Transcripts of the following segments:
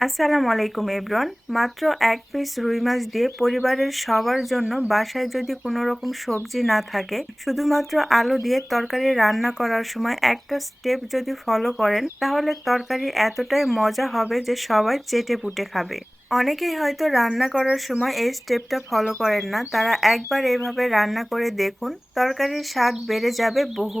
আসসালামু আলাইকুম এব্রন মাত্র এক পিস রুই মাছ দিয়ে পরিবারের সবার জন্য বাসায় যদি কোনো রকম সবজি না থাকে, শুধুমাত্র আলু দিয়ে তরকারি রান্না করার সময় একটা স্টেপ যদি ফলো করেন, তাহলে তরকারি এতটাই মজা হবে যে সবাই চেটে পুটে খাবে। অনেকেই হয়তো রান্না করার সময় এই স্টেপটা ফলো করেন না। তারা একবার এভাবে রান্না করে দেখুন, তরকারির স্বাদ বেড়ে যাবে বহু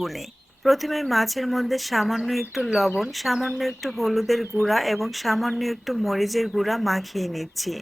গুণে প্রথমে মাছের মধ্যে সামান্য একটু লবণ, সামান্য একটু হলুদের গুঁড়া এবং সামান্য একটু মরিচের গুঁড়া মাখিয়ে নিচ্ছি।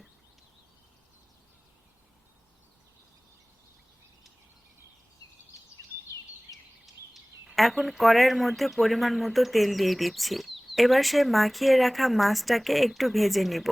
এখন কড়াইয়ের মধ্যে পরিমাণ মতো তেল দিয়ে দিচ্ছি। এবার সে মাখিয়ে রাখা মাছটাকে একটু ভেজে নিব।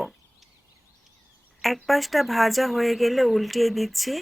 এক পাশটা ভাজা হয়ে গেলে উল্টিয়ে দিচ্ছি,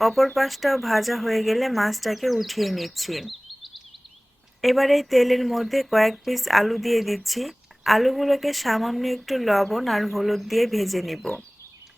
অপর পাশটাও ভাজা হয়ে গেলে মাছটাকে উঠিয়ে নিচ্ছি। এবার এই তেলের মধ্যে কয়েক পিস আলু দিয়ে দিচ্ছি। আলুগুলোকে সামান্য একটু লবণ আর হলুদ দিয়ে ভেজে নিব।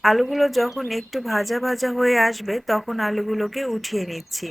আলুগুলো যখন একটু ভাজা ভাজা হয়ে আসবে, তখন আলুগুলোকে উঠিয়ে নিচ্ছি।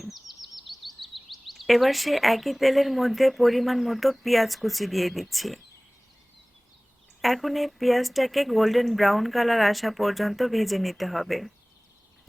এবার সে একই তেলের মধ্যে পরিমাণ মতো পেঁয়াজ কুচি দিয়ে দিচ্ছি। এখন এই পেঁয়াজটাকে গোল্ডেন ব্রাউন কালার আসা পর্যন্ত ভেজে নিতে হবে।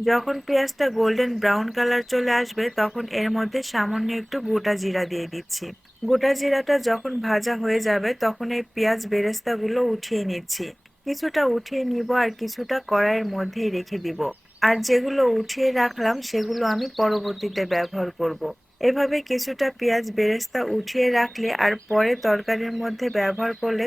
যখন পেঁয়াজটা গোল্ডেন ব্রাউন কালার চলে আসবে, তখন এর মধ্যে সামান্য একটু গোটা জিরা দিয়ে দিচ্ছি। গোটা জিরাটা যখন ভাজা হয়ে যাবে, তখন এই পেঁয়াজ বেরেস্তাগুলো উঠিয়ে নিচ্ছি। কিছুটা উঠিয়ে নিব আর কিছুটা কড়াইয়ের মধ্যেই রেখে দিব। আর যেগুলো উঠিয়ে রাখলাম, সেগুলো আমি পরবর্তীতে ব্যবহার করব। এভাবে কিছুটা পেঁয়াজ বেরেস্তা উঠিয়ে রাখলে আর পরে তরকারির মধ্যে ব্যবহার করলে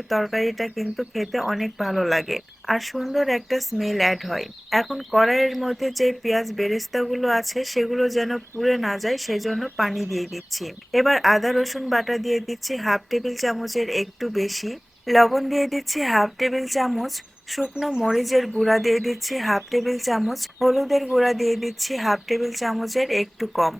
তরকারিটা কিন্তু খেতে অনেক ভালো লাগে আর সুন্দর একটা স্মেল অ্যাড হয়। এখন কড়াইয়ের মধ্যে যে পেঁয়াজ বেরেস্তাগুলো আছে সেগুলো যেন পুড়ে না যায় সেজন্য পানি দিয়ে দিচ্ছি। এবার আদা, রসুন বাটা দিয়ে দিচ্ছি হাফ টেবিল চামচের একটু বেশি। লবণ দিয়ে দিচ্ছি হাফ টেবিল চামচ। শুকনো মরিচের গুঁড়া দিয়ে দিচ্ছি হাফ টেবিল চামচ। হলুদের গুঁড়া দিয়ে দিচ্ছি হাফ টেবিল চামচের একটু কম।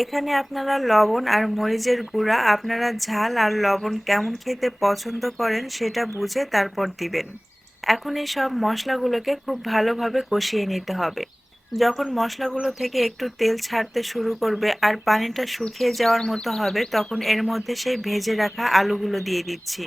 এখানে আপনারা লবণ আর মরিচের গুঁড়া, আপনারা ঝাল আর লবণ কেমন খেতে পছন্দ করেন সেটা বুঝে তারপর দিবেন। এখন এই সব মশলাগুলোকে খুব ভালোভাবে কষিয়ে নিতে হবে। যখন মশলাগুলো থেকে একটু তেল ছাড়তে শুরু করবে আর পানিটা শুকিয়ে যাওয়ার মতো হবে, তখন এর মধ্যে সেই ভেজে রাখা আলুগুলো দিয়ে দিচ্ছি।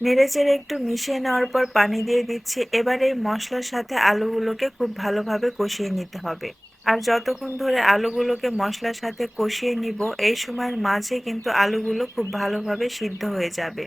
নেড়েচেড়ে একটু মিশিয়ে নেওয়ার পর পানি দিয়ে দিচ্ছি। এবার এই মশলার সাথে আলুগুলোকে খুব ভালোভাবে কষিয়ে নিতে হবে। আর যতক্ষণ ধরে আলুগুলোকে মশলার সাথে কষিয়ে নিব, এই সময়ের মাঝে কিন্তু আলুগুলো খুব ভালোভাবে সিদ্ধ হয়ে যাবে।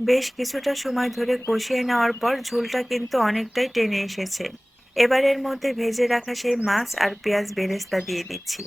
বেশ কিছুটা সময় ধরে কষিয়ে নেওয়ার পর ঝোলটা কিন্তু অনেকটাই টেনে এসেছে। এবার এর মধ্যে ভেজে রাখা সেই মাছ আর পেঁয়াজ বেরেস্তা দিয়ে দিচ্ছি।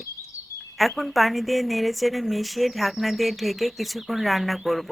এখন পানি দিয়ে নেড়েচেড়ে মিশিয়ে ঢাকনা দিয়ে ঢেকে কিছুক্ষণ রান্না করব।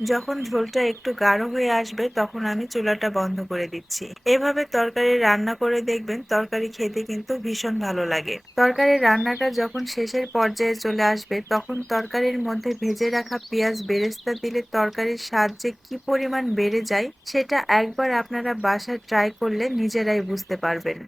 যখন ঝোলটা একটু গাঢ় হয়ে আসবে, তখন আমি চুলাটা বন্ধ করে দিচ্ছি। এভাবে তরকারি রান্না করে দেখবেন তরকারি খেতে কিন্তু ভীষণ ভালো লাগে। তরকারির রান্নাটা যখন শেষের পর্যায়ে চলে আসবে, তখন তরকারির মধ্যে ভেজে রাখা পেঁয়াজ বেরেস্তা দিলে তরকারির স্বাদ যে কি পরিমাণ বেড়ে যায়, সেটা একবার আপনারা বাসায় ট্রাই করলে নিজেরাই বুঝতে পারবেন।